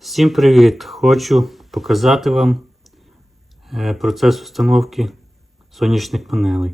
Всім привіт! Хочу показати вам е, процес установки сонячних панелей.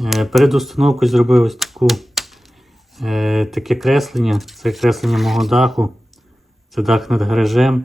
Е, Перед установкою зробив ось таку, е, таке креслення. Це креслення мого даху. Це дах над гаражем.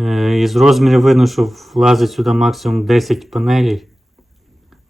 Е, Із розмірів видно, що влазить сюди максимум 10 панелей.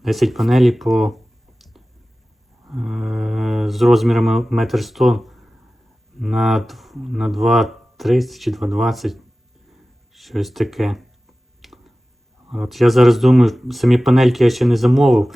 10 панелей по, з розмірами 1,1 м на, на 2,30 чи 2,20. Щось таке. От я зараз думаю, самі панельки я ще не замовив.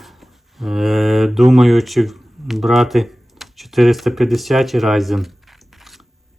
Е, думаю, чи брати 450 Ryzen.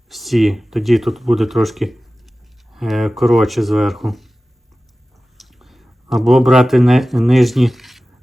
Всі. Тоді тут буде трошки е, коротше зверху. Або брати не, нижні,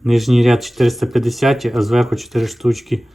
нижній ряд 450, а зверху 4 штучки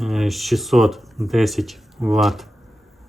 е, 610 Вт.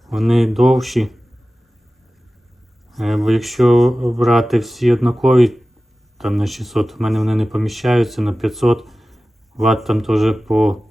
Вони довші. Е, Бо якщо брати всі однакові, там на 600, в мене вони не поміщаються, на 500 Вт там теж по,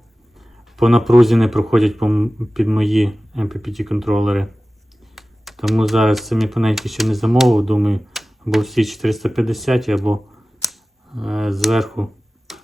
по напрузі не проходять по, під мої MPPT контролери. Тому зараз самі панельки ще не замовив, думаю, або всі 450, або е, зверху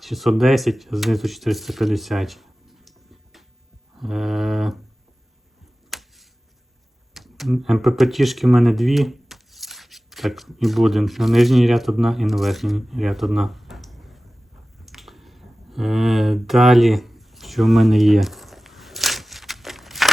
610, а знизу 450. Е, МПП-тішки в мене дві. Так і буде. На нижній ряд одна і на верхній ряд одна. Е, далі, що в мене є?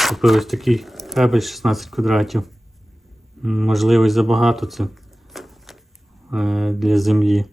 Купив ось такий кабель 16 квадратів. Можливо, забагато це е, для землі.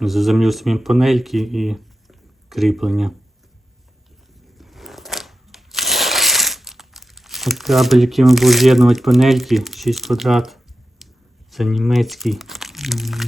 Заземлю самі панельки і кріплення. От Кабель, я буду з'єднувати панельки 6 квадрат. Це німецький.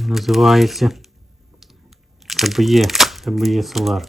Називається КБЄ, КБЄ Solar.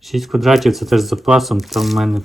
6 квадратів це теж з запасом. Там в мене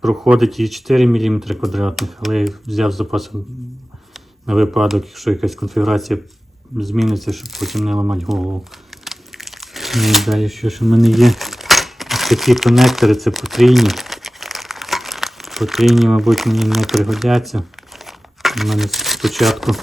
проходить і 4 мм квадратних, але я взяв з запасом на випадок, якщо якась конфігурація зміниться, щоб потім не ламати голову. І далі що ж у мене є? Такі конектори, це потрійні. Потрійні, мабуть, мені не пригодяться. У мене спочатку,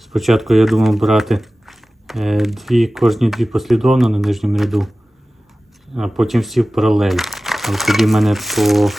спочатку я думав брати е, дві, кожні дві послідовно на нижньому ряду, а потім всі паралель. Але тоді в мене по,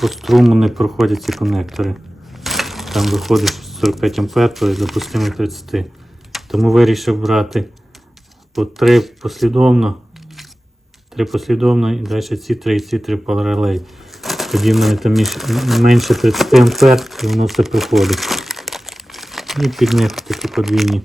по струму не проходять ці конектори. Там виходить 45 ампер, то допустимо 30. Тому вирішив брати по три послідовно. Три послідовно і далі ці три і ці три паралель. Тоді в мене там менше 30 ампер і воно все проходить. І під них такі подвійні.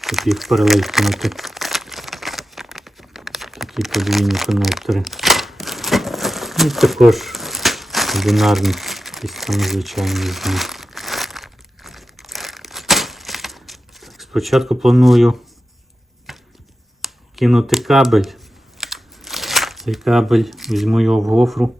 Такі в паралель кинути. Такі подвійні конектори. І також бінарні, якісь там звичайні знаю. Так, спочатку планую кинути кабель. Цей кабель візьму його в гофру.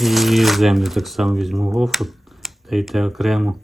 І землю так само візьму гофру та й те окремо.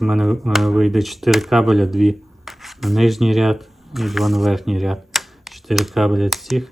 У мене е, вийде 4 кабеля, 2 на нижній ряд і 2 на верхній ряд. 4 кабеля цих,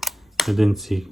один цих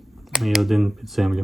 і один під землю.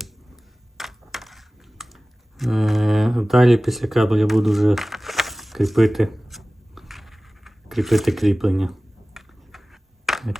Е, Далі після кабеля буду вже кріпити, кріпити кріплення.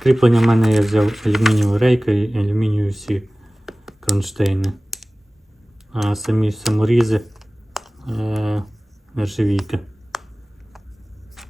Кріплення в мене я взяв алюмінієву рейка і алюмінієві всі кронштейни. А самі саморізи е, нержавійка.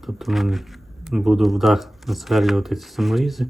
Тобто мене буду в дах насверлювати ці саморізи.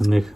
На них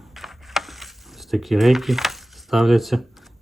ось такі рейки ставляться.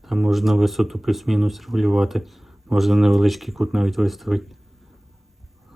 Там можна висоту плюс-мінус регулювати. Можна невеличкий кут навіть виставити.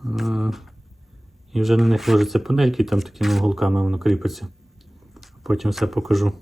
Е, І вже на них ложаться панельки, там такими уголками воно кріпиться. Потім все покажу.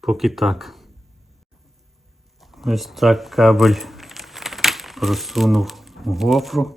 Поки так. Ось так кабель просунув гофру.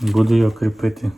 Буду його кріпити.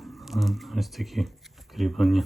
Ось такі кріплення.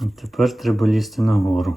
А тепер треба лізти нагору.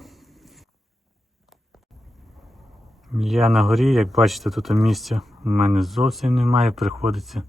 Я на горі, як бачите, тут місця у мене зовсім немає, приходиться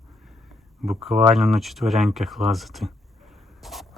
буквально на четвереньках лазити.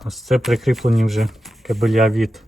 Ось це прикріплені вже кабеля від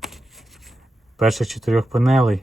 перших чотирьох панелей,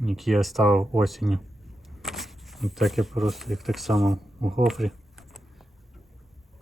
які я ставив осінню. І так я просто їх так само у гофрі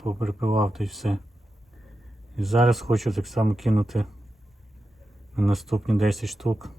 поприпивав та й все. І зараз хочу так само кинути на наступні 10 штук.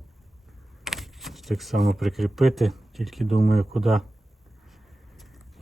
Ось Так само прикріпити, тільки думаю куди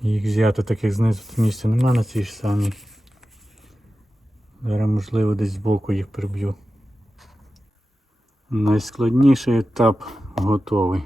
їх взяти, так як знизу місця нема на цій ж самій. Зараз можливо десь збоку їх приб'ю. Найскладніший етап готовий.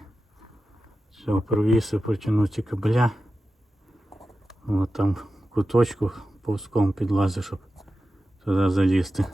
Все, провісив, протягнув ці кабеля. От там куточку повзком підлазив, щоб туди залізти.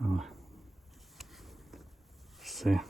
О. Все,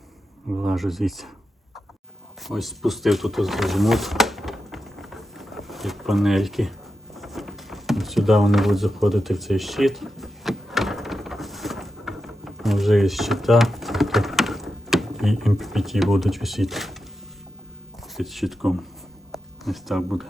влажу звідси. Ось спустив тут ось жмут під панельки. Сюди вони будуть заходити в цей щит. А Вже є щита, тобто і MPPT будуть висіти під щитком. Ось так буде.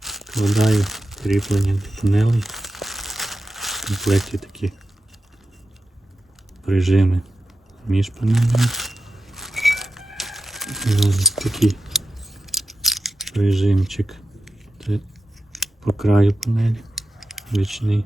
Вкладаю кріплення до панелей. В комплекті такі прижими між панелями. Такий прижимчик. Це по краю панелі. Вічний.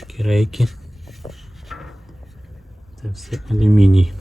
Такі рейки. Це все алюміній.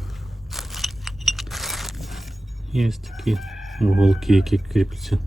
Є ось такі уголки, які кріпляться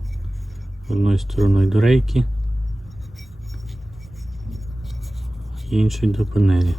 одною стороною до рейки, іншою до панелі.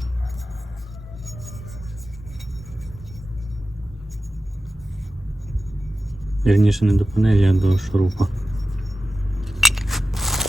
Вірніше не до панелі, а до шурупа.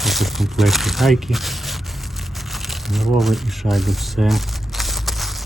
Це в комплекті гайки, голови і шайби. Все,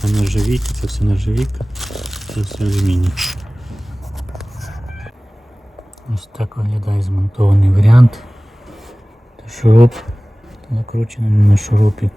це нержавійка, це все нержавійка, це все алюміній. Ось так виглядає змонтований варіант. Шуруп накручений на шурупі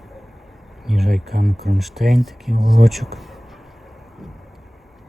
ніжайками кронштейн, такий уголочок.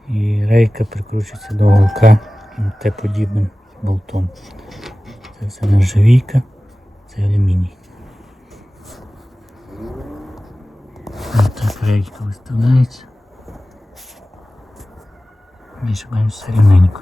І рейка прикручується до уголка Т-подібним болтом. Це все нержавійка, це алюміній. Ось так рейка виставляється. Більш-менш все рівненько.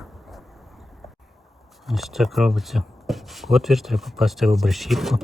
Ось так робиться отвір, треба попасти в обрешітку.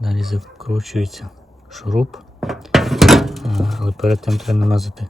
Далі закручується шуруп. Але перед тим треба намазати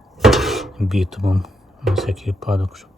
бітумом на всякий випадок, щоб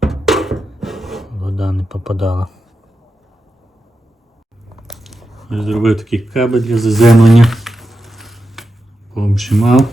вода не попадала. Ось Зробив такий кабель для заземлення. Пообжимав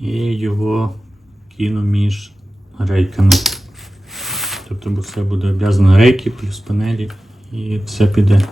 і його кинув між рейками. Тобто все буде обв'язано рейки плюс панелі і все піде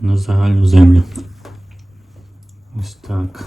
на загальну землю. Ось так.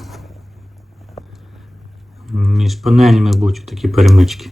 Між панелями будуть такі перемички.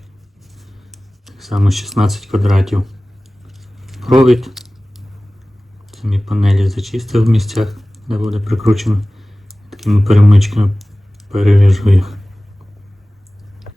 Само 16 квадратів провід. Самі панелі зачистив в місцях, де буде прикручено. Такими перемичками перев'яжу їх.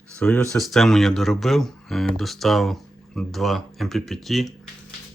Свою систему я доробив, е, достав два MPPT,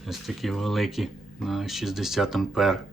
ось такі великі на 60 ампер.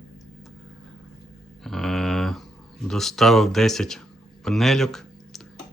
Е, Доставив 10 панельок,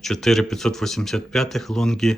4 585 лонгі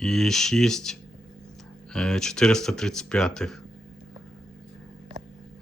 і 6 е, 435.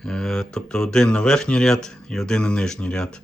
Е, Тобто один на верхній ряд і один на нижній ряд.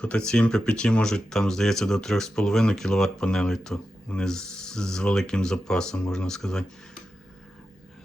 Тут ці MPPT можуть там, здається, до 3,5 кВт панелей, то вони з, великим запасом, можна сказати.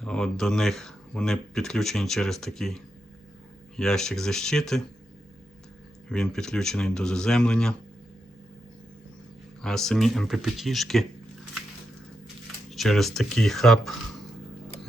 От до них вони підключені через такий ящик защити. Він підключений до заземлення. А самі MPPT-шки через такий хаб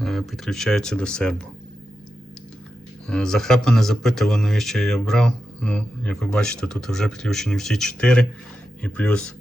е, підключаються до сербу. Е, За хаб навіщо я його брав. Ну, як ви бачите, тут вже підключені всі 4 і плюс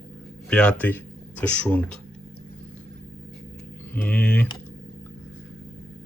п'ятий це шунт. І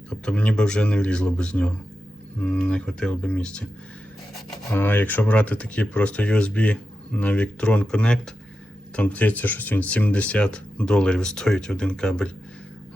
Тобто мені би вже не влізло без нього. Не хватило би місця. А якщо брати такі просто USB на Victron Connect, там здається, щось він 70 доларів стоїть один кабель.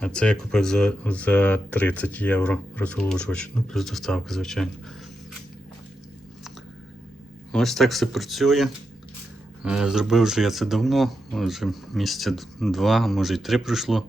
А це я купив за, за 30 євро розголошувач. Ну, плюс доставка, звичайно. Ось так все працює. Е, Зробив вже я це давно, вже місяця два, може й три пройшло.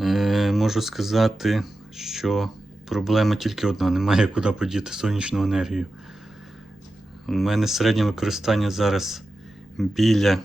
Е, Можу сказати, що проблема тільки одна: немає куди подіти сонячну енергію. У мене середнє використання зараз біля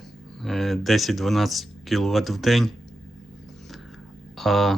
е, 10-12 кВт в день, а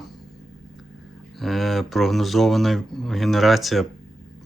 е, прогнозована генерація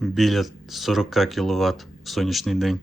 біля 40 кВт в сонячний день.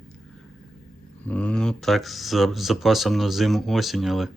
Ну так, з за- запасом на зиму осінь, але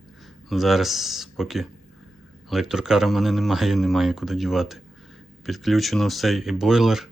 зараз поки електрокара в мене немає, немає куди дівати. Підключено все і бойлер,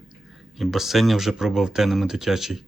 і басейн я вже пробував тенами дитячий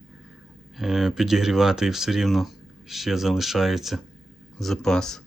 е, підігрівати, і все рівно ще залишається запас.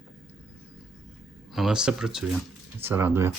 Але все працює. Це радує.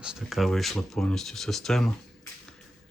Ось така вийшла повністю система.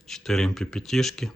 4 MPPT-шки.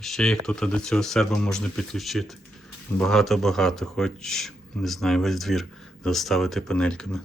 І ще їх тут до цього серва можна підключити. Багато-багато, хоч не знаю, весь двір заставити панельками.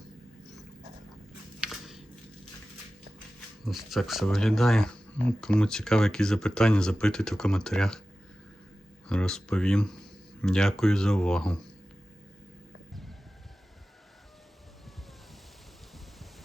Ось так все виглядає. Ну, кому цікаво, якісь запитання, запитуйте в коментарях. Розповім. Дякую за увагу.